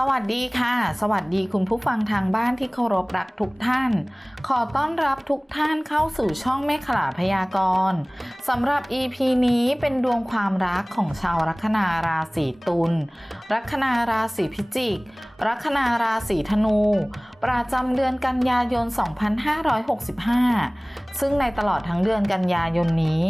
สวัสดีค่ะ สวัสดีคุณผู้ฟังทางบ้านที่เคารพรักทุกท่าน ขอต้อนรับทุกท่านเข้าสู่ช่องแม่ขลาพยากรณ์สำหรับ EP นี้เป็นดวงความรักของชาวลัคนาราศีตุลลัคนาราศีพิจิกลัคนาราศีธนู ประจำเดือนกันยายน 2565 ซึ่งในตลอดทั้งเดือนกันยายนนี้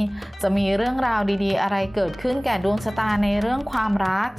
จะมีเรื่องราวดีๆ อะไรเกิดขึ้นแก่ดวงชะตาในเรื่องความรัก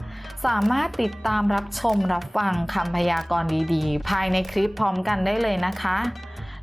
สามารถติดตามรับชมรับฟังคำพยากรณ์ดีๆ ภายในคลิปพร้อมกันได้เลยนะคะ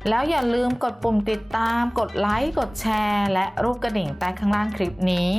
แล้วอย่าลืมกดปุ่มติดตาม กดไลค์กดแชร์ และรูปกระดิ่งใต้ข้างล่างคลิปนี้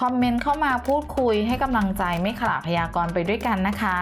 คอมเมนต์เข้ามาพูดคุยให้กำลังใจไม่ขลาดพยากรณ์ไปด้วยกันนะคะ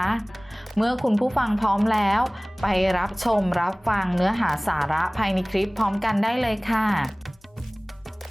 เมื่อคุณผู้ฟังพร้อมแล้ว ไปรับชมรับฟังเนื้อหาสาระภายในคลิปพร้อมกันได้เลยค่ะ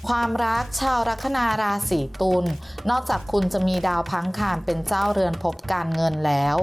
ความรักชาวลัคนาราศีตุลนอกจากคุณจะมีดาวพังคารเป็นเจ้าเรือนภพการเงินแล้ว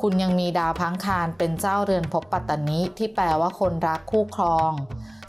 คุณยังมีดาวพังคารเป็นเจ้าเรือนภพปัตตนิที่แปลว่าคนรักคู่ครอง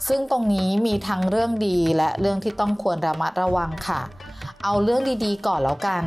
ซึ่งตรงนี้มีทั้งเรื่องดีและเรื่องที่ต้องควรระมัดระวังค่ะ เอาเรื่องดีๆ ก่อนแล้วกัน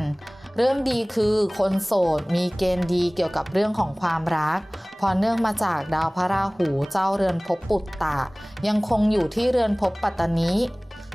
เรื่องดีคือคนโสดมีเกณฑ์ดีเกี่ยวกับเรื่องของความรัก พอเนื่องมาจากดาวพระราหูเจ้าเรือนภพปุตตะ ยังคงอยู่ที่เรือนภพปัตตานิ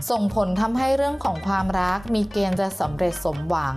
ส่งผลทำให้เรื่องของความรักมีเกณฑ์จะสำเร็จสมหวัง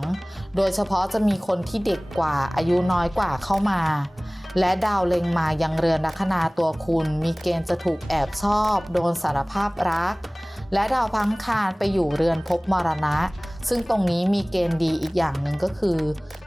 โดยเฉพาะจะมีคนที่เด็กกว่าอายุน้อยกว่าเข้ามา และดาวเล็งมายังเรือนลัคนาตัวคุณ มีเกณฑ์จะถูกแอบชอบ โดนสารภาพรัก และดาวพังคารไปอยู่เรือนภพมรณะ ซึ่งตรงนี้มีเกณฑ์ดีอีกอย่างหนึ่งก็คือ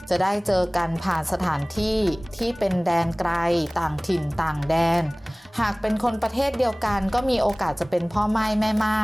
จะได้เจอกันผ่านสถานที่ที่เป็นแดนไกล ต่างถิ่นต่างแดน หากเป็นคนประเทศเดียวกันก็มีโอกาสจะเป็นพ่อไม้แม่ไม้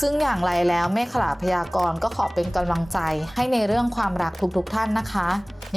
ซึ่งอย่างไรแล้วแม่ขลาพยากรก็ขอเป็นกำลังใจให้ในเรื่องความรักทุกๆทท่านนะคะ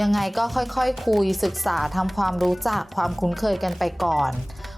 ยังไงก็ค่อยๆคคุยศึกษาทำความรู้จักความคุ้นเคยกันไปก่อน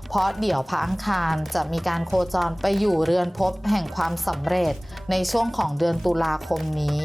เพราะเดี๋ยวพระอังคารจะมีการโคจรไปอยู่เรือนพบแห่งความสำเร็จ ในช่วงของเดือนตุลาคมนี้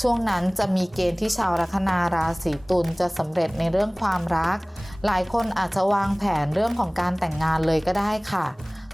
ช่วงนั้นจะมีเกณฑ์ที่ชาวลัคนาราศีตุลจะสำเร็จในเรื่องความรัก หลายคนอาจจะวางแผนเรื่องของการแต่งงานเลยก็ได้ค่ะ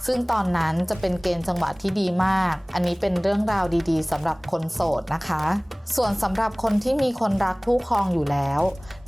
ซึ่งตอนนั้นจะเป็นเกณฑ์จังหวะที่ดีมาก อันนี้เป็นเรื่องราวดีๆสำหรับคนโสดนะคะ ส่วนสำหรับคนที่มีคนรักคู่ครองอยู่แล้ว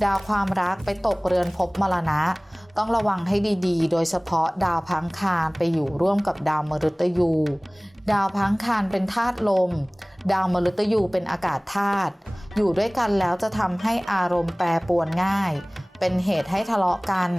ดาวความรักไปตกเรือนภพมรณะ ต้องระวังให้ดีๆ โดยเฉพาะดาวพังคารไปอยู่ร่วมกับดาวมฤตยู ดาวพังคารเป็นธาตุลม ดาวมฤตยูเป็นอากาศธาตุ อยู่ด้วยกันแล้วจะทำให้อารมณ์แปรปรวนง่าย เป็นเหตุให้ทะเลาะกัน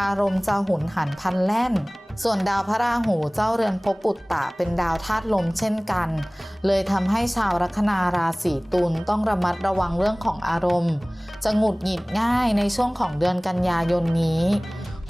อารมณ์จะหุนหันพันแล่น ส่วนดาวพระราหูเจ้าเรือนภพปุตตะเป็นดาวธาตุลมเช่นกัน เลยทำให้ชาวลัคนาราศีตุลต้องระมัดระวังเรื่องของอารมณ์ จะหงุดหงิดง่ายในช่วงของเดือนกันยายนนี้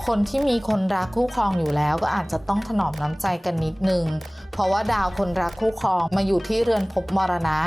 คนที่มีคนรักคู่ครองอยู่แล้วก็อาจจะต้องถนอมน้ำใจกันนิดนึง เพราะว่าดาวคนรักคู่ครองมาอยู่ที่เรือนภพมรณะ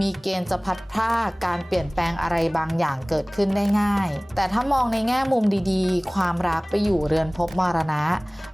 มีเกณฑ์จะพัดพรากการเปลี่ยนแปลงอะไรบางอย่างเกิดขึ้นได้ง่าย แต่ถ้ามองในแง่มุมดีๆ ความรักไปอยู่เรือนภพมรณะ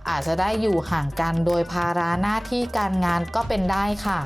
อาจจะได้อยู่ห่างกันโดยภาระหน้าที่การงานก็เป็นได้ค่ะ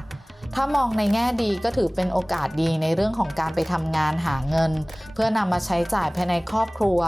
ถ้ามองในแง่ดีก็ถือเป็นโอกาสดีในเรื่องของการไปทำงานหาเงิน เพื่อนำมาใช้จ่ายภายในครอบครัว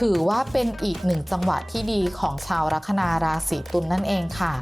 ถือว่าเป็นอีกหนึ่งจังหวะที่ดีของชาวลัคนาราศีตุลนนั่นเองค่ะ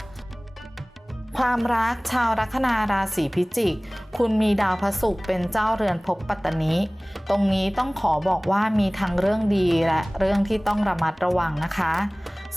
ความรักชาวลัคนาราศีพิจิก คุณมีดาวพระศุกร์เป็นเจ้าเรือนภพปัตตนิตรงนี้ต้องขอบอกว่ามีทั้งเรื่องดีและเรื่องที่ต้องระมัดระวังนะคะ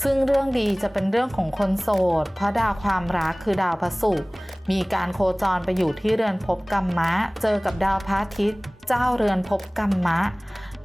ซึ่งเรื่องดีจะเป็นเรื่องของคนโสด เพราะดาวความรักคือดาวพระศุกร์ มีการโคจรไปอยู่ที่เรือนภพกรรมะ เจอกับดาวพระอาทิตย์ เจ้าเรือนภพกรรมะ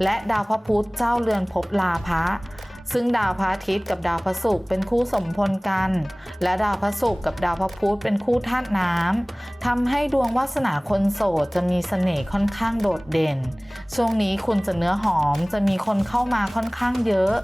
และดาวพระพุธเจ้าเรือนภพลาภะ ซึ่งดาวพระอาทิตย์กับดาวพระศุกร์เป็นคู่สมพลกัน และดาวพระศุกร์กับดาวพระพุธเป็นคู่ธาตุน้ำทำให้ดวงวาสนาคนโสดจะมีเสน่ห์ค่อนข้างโดดเด่น ช่วงนี้คุณจะเนื้อหอมจะมีคนเข้ามาค่อนข้างเยอะ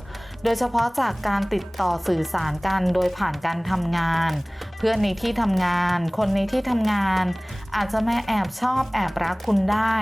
โดยเฉพาะจากการติดต่อสื่อสารกันโดยผ่านการทำงาน เพื่อนในที่ทำงาน คนในที่ทำงาน อาจจะมาแอบชอบแอบรักคุณได้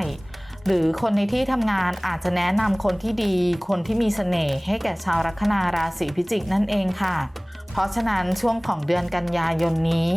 หรือคนในที่ทำงานอาจจะแนะนำคนที่ดี คนที่มีเสน่ห์ให้แก่ชาวลัคนาราศีพิจิกนั่นเองค่ะ เพราะฉะนั้นช่วงของเดือนกันยายนนี้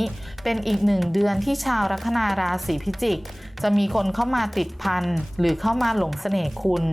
เป็นอีกหนึ่งเดือนที่ชาวลัคนาราศีพิจิก จะมีคนเข้ามาติดพันหรือเข้ามาหลงเสน่ห์คุณ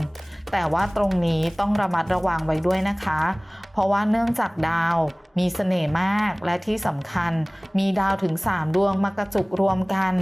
แต่ว่าตรงนี้ต้องระมัดระวังไว้ด้วยนะคะ เพราะว่าเนื่องจากดาวมีเสน่ห์มากและที่สำคัญ มีดาวถึง 3 ดวงมากระจุกรวมกัน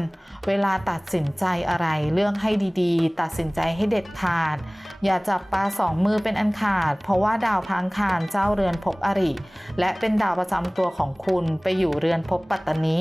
เวลาตัดสินใจอะไรเลือกให้ดีๆ ตัดสินใจให้เด็ดขาด อย่าจับปลาสองมือเป็นอันขาด เพราะว่าดาวพังคารเจ้าเรือนภพอริ และเป็นดาวประจำตัวของคุณไปอยู่เรือนภพปัตตานิ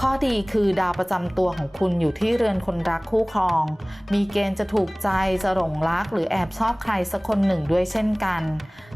ข้อดีคือดาวประจำตัวของคุณอยู่ที่เรือนคนรักคู่ครอง มีเกณฑ์จะถูกใจจะหลงรักหรือแอบชอบใครสักคนหนึ่งด้วยเช่นกัน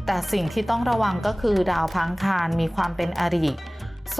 แต่สิ่งที่ต้องระวังก็คือดาวพังคารมีความเป็นอริ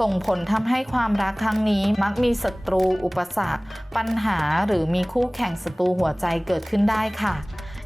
ส่งผลทำให้ความรักครั้งนี้มักมีศัตรู อุปสรรค ปัญหาหรือมีคู่แข่งศัตรูหัวใจเกิดขึ้นได้ค่ะ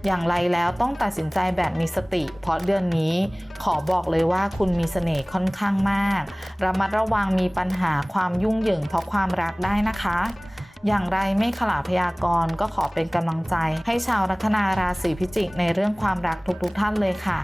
อย่างไรแล้วต้องตัดสินใจแบบมีสติ เพราะเดือนนี้ขอบอกเลยว่าคุณมีเสน่ห์ค่อนข้างมาก ระมัดระวังมีปัญหาความยุ่งเหยิงเพราะความรักได้นะคะ อย่างไรไม่ขลาพยากรณ์ก็ขอเป็นกำลังใจ ให้ชาวลัคนาราศีพิจิกในเรื่องความรักทุกๆท่านเลยค่ะ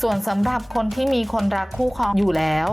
ส่วนสำหรับคนที่มีคนรักคู่ครองอยู่แล้ว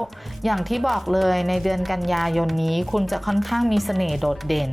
อย่างที่บอกเลยในเดือนกันยายนนี้คุณจะค่อนข้างมีเสน่ห์โดดเด่น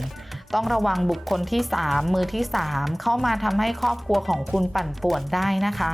ต้องระวังบุคคลที่ 3 มือที่ 3 เข้ามาทำให้ครอบครัวของคุณปั่นป่วนได้นะคะ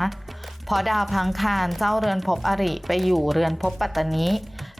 เพราะดาวพังคารเจ้าเรือนภพอริไปอยู่เรือนภพปัตตานิ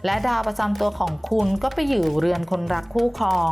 และดาวประจำตัวของคุณก็ไปอยู่เรือนคนรักคู่ครอง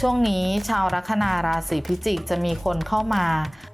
ช่วงนี้ชาวลัคนาราศีพิจิกจะมีคนเข้ามา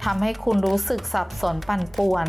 ทำให้คุณรู้สึกสับสนปั่นป่วน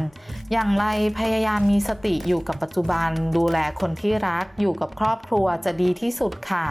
อย่างไรพยายามมีสติอยู่กับปัจจุบัน ดูแลคนที่รักอยู่กับครอบครัวจะดีที่สุดค่ะ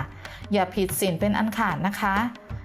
อย่าผิดศีลเป็นอันขาดนะคะ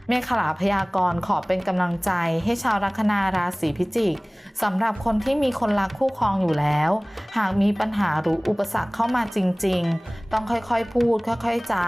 เมฆขลาพยากรขอเป็นกำลังใจให้ชาวลัคนาราศีพิจิกสำหรับคนที่มีคนรักคู่ครองอยู่แล้ว หากมีปัญหาหรืออุปสรรคเข้ามาจริง ๆ ต้องค่อยๆพูด ค่อยๆจา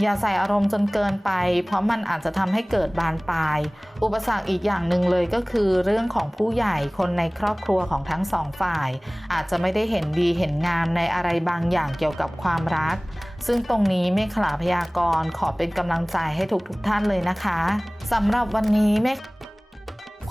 อย่าใส่อารมณ์จนเกินไป เพราะมันอาจจะทำให้เกิดบานปลาย อุปสรรคอีกอย่างหนึ่งเลยก็คือ เรื่องของผู้ใหญ่คนในครอบครัวของทั้งสองฝ่าย อาจจะไม่ได้เห็นดีเห็นงามในอะไรบางอย่างเกี่ยวกับความรัก ซึ่งตรงนี้เมฆขลาพยากรขอเป็นกำลังใจให้ทุกๆทท่านเลยนะคะสำหรับวันนี้เมฆ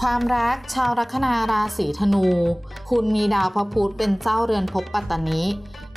ความรักชาวลัคนาราศีธนู คุณมีดาวพระพุธเป็นเจ้าเรือนภพปัตตนิ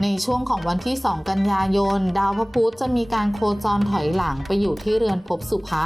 ในช่วงของวันที่ 2 กันยายน ดาวพระพุธจะมีการโคจรถอยหลังไปอยู่ที่เรือนภพสุภะ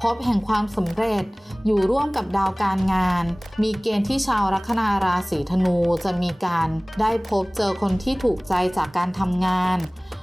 พบแห่งความสำเร็จอยู่ร่วมกับดาวการงาน มีเกณฑ์ที่ชาวลัคนาราศีธนูจะมีการได้พบเจอคนที่ถูกใจจากการทำงาน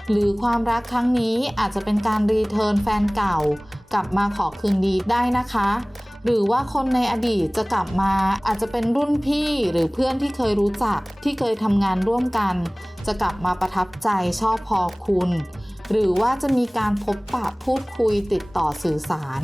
หรือความรักครั้งนี้อาจจะเป็นการรีเทิร์นแฟนเก่า กลับมาขอคืนดีได้นะคะ หรือว่าคนในอดีตจะกลับมาอาจจะเป็นรุ่นพี่หรือเพื่อนที่เคยรู้จักที่เคยทำงานร่วมกัน จะกลับมาประทับใจชอบพอคุณ หรือว่าจะมีการพบปะพูดคุยติดต่อสื่อสาร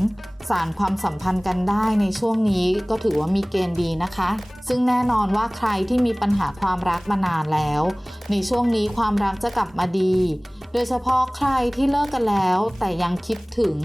สารความสัมพันธ์กันได้ในช่วงนี้ก็ถือว่ามีเกณฑ์ดีนะคะ ซึ่งแน่นอนว่าใครที่มีปัญหาความรักมานานแล้ว ในช่วงนี้ความรักจะกลับมาดี โดยเฉพาะใครที่เลิกกันแล้ว แต่ยังคิดถึง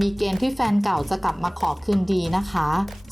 มีเกณฑ์ที่แฟนเก่าจะกลับมาขอคืนดีนะคะ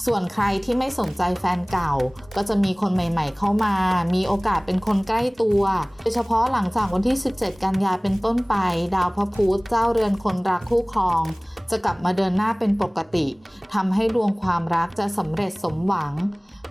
ส่วนใครที่ไม่สนใจแฟนเก่า ก็จะมีคนใหม่ ๆ เข้ามา มีโอกาสเป็นคนใกล้ตัว โดยเฉพาะหลังจากวันที่ 17 กันยาเป็นต้นไป ดาวพระพุธเจ้าเรือนคนรักคู่ครอง จะกลับมาเดินหน้าเป็นปกติทำให้ดวงความรักจะสำเร็จสมหวัง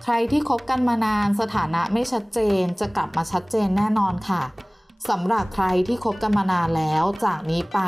ใครที่คบกันมานานสถานะไม่ชัดเจนจะกลับมาชัดเจนแน่นอนค่ะ สำหรับใครที่คบกันมานานแล้วจากนี้ไป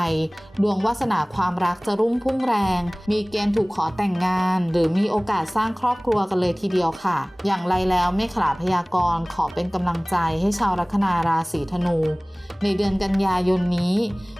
ดวงวาสนาความรักจะรุ่งพุ่งแรง มีเกณฑ์ถูกขอแต่งงาน หรือมีโอกาสสร้างครอบครัวกันเลยทีเดียวค่ะ อย่างไรแล้วเมฆขลาพยากรขอเป็นกำลังใจให้ชาวลัคนาราศีธนู ในเดือนกันยายนนี้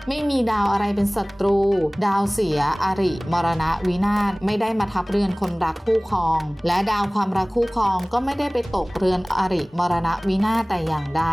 ไม่มีดาวอะไรเป็นศัตรู ดาวเสีย อริ มรณะวินาศไม่ได้มาทับเรือนคนรักคู่ครอง และดาวความรักคู่ครองก็ไม่ได้ไปตกเรือนอริมรณะวินาศแต่อย่างใด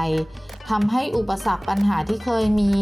ทำให้อุปสรรคปัญหาที่เคยมี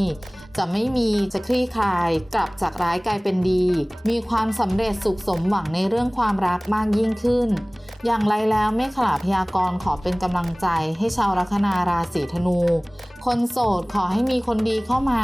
จะไม่มีจะคลี่คลาย กลับจากร้ายกลายเป็นดี มีความสำเร็จสุขสมหวังในเรื่องความรักมากยิ่งขึ้น อย่างไรแล้วเมฆขลาพยากรขอเป็นกำลังใจให้ชาวลัคนาราศีธนู คนโสดขอให้มีคนดีเข้ามา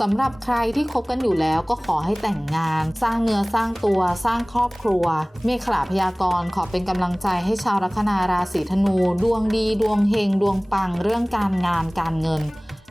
สำหรับใครที่คบกันอยู่แล้วก็ขอให้แต่งงาน สร้างเนื้อสร้างตัวสร้างครอบครัว เมฆขลาพยากรขอเป็นกำลังใจให้ชาวลัคนาราศีธนู ดวงดี ดวงเฮงดวงปังเรื่องการงานการเงิน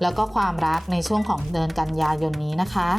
แล้วก็ความรักในช่วงของเดือนกันยายนนี้นะคะ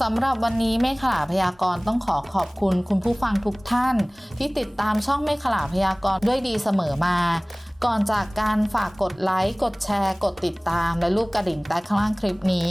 สำหรับวันนี้เมฆขลาพยากรณ์ต้องขอขอบคุณคุณผู้ฟังทุกท่าน ที่ติดตามช่องเมฆขลาพยากรณ์ด้วยดีเสมอมา ก่อนจากการฝากกดไลค์ กดแชร์ กดติดตาม และรูปกระดิ่งใต้ข้างล่างคลิปนี้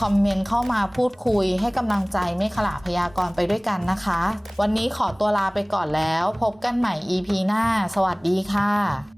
คอมเมนต์เข้ามาพูดคุยให้กำลังใจเมฆขลาพยากรณ์ไปด้วยกันนะคะ วันนี้ขอตัวลาไปก่อนแล้ว พบกันใหม่ EP หน้า สวัสดีค่ะ